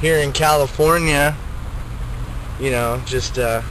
here in California. You know, just uh,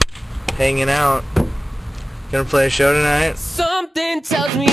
hanging out. Gonna play a show tonight. Something tells me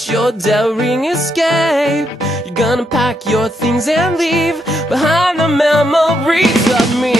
your daring escape. You're gonna pack your things and leave behind the memories of me.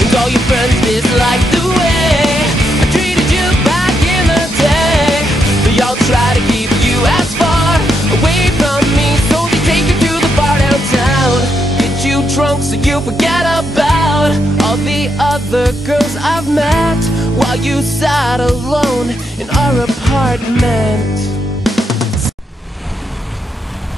And all your friends dislike the way I treated you back in the day. They all try to keep you as far away from me, so they take you to the bar downtown. Get you drunk so you forget about all the other girls I've met while you sat alone in our apartment.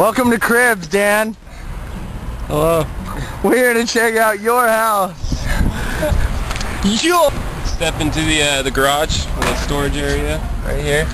Welcome to Cribs, Dan. Hello. We're here to check out your house. Yo! Step into the uh, the garage, the storage area right here.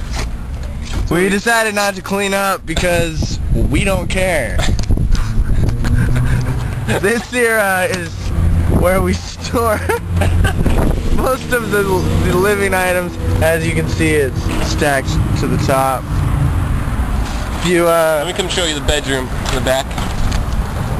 We decided not to clean up because we don't care. this here uh, is where we store most of the, the living items. As you can see, it's stacked to the top. If you, Let uh, me come show you the bedroom in the back.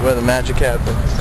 where the magic happens.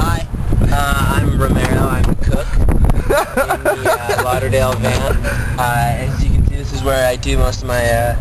Hi, uh, I'm Romero. I'm a cook in the uh, Lauderdale van. Uh, as you can see, this is where I do most of my uh,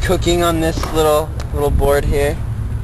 cooking on this little little board here.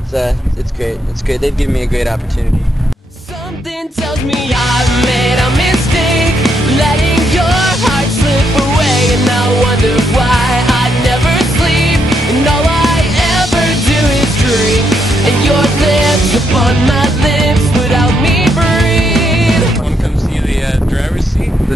It's uh, it's great. It's great. They've given me a great opportunity. Something tells me I've made a mistake Letting your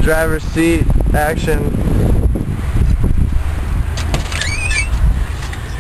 driver's seat action.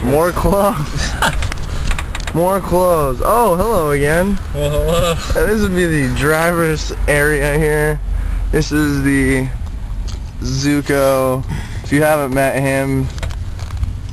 More clothes. More clothes. Oh, hello again. Hello. This would be the driver's area here. This is the Zuko. If you haven't met him,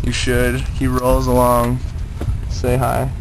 you should. He rolls along. Say hi.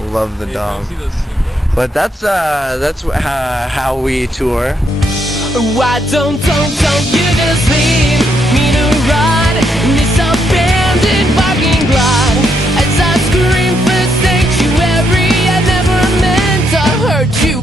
Love the Hey, dog. But that's uh that's uh, how we tour. Why don't, don't, don't you just leave me to in this abandoned parking lot? As I scream I never meant to hurt you,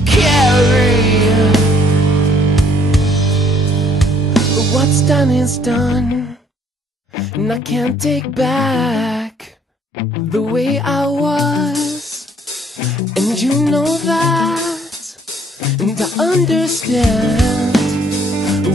what's done is done And I can't take back the way I was you know that and I understand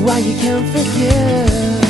why you can't forgive,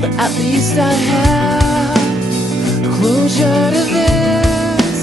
but at least I have closure to this.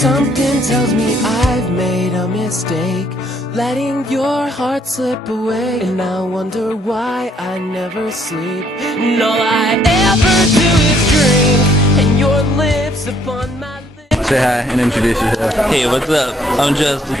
Something tells me I've made a mistake, letting your heart slip away, and I wonder why I never sleep. And all I ever do is drink, and your lips upon my. Say hi and introduce yourself. Hey, what's up? I'm Justin.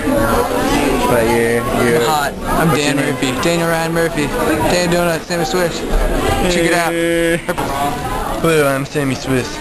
But you're you're Hot. I'm Dan name? Murphy. Daniel Ryan Murphy. Dan Donut, Sammy Swish. Check it out. Hello, I'm Sammy Swiss.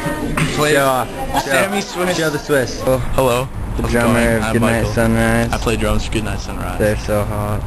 Show off. Sammy Swiss. Show the Swiss. Oh, Hello. the How's it drummer going? of I'm Goodnight Michael. Sunrise. I play drums for Goodnight Sunrise. They're so hot.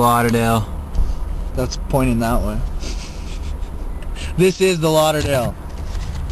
Lauderdale. That's pointing that way. this is the Lauderdale.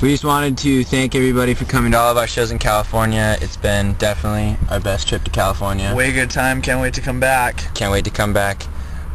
We just wanted to thank everybody for coming to all of our shows in California. It's been definitely our best trip to California. Way good time. Can't wait to come back. Can't wait to come back.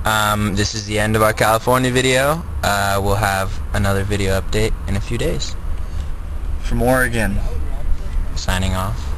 Um, this is the end of our California video. Uh, we'll have another video update in a few days. From Oregon. Signing off.